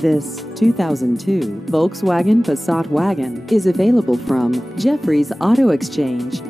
This 2002 Volkswagen Passat wagon is available from Jeffrey's Auto Exchange.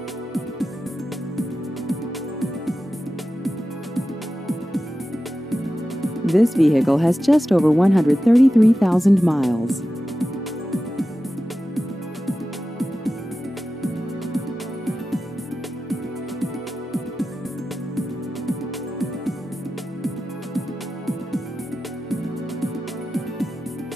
This vehicle has just over 133,000 miles.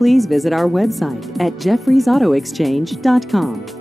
Please visit our website at jeffreysautoexchange.com.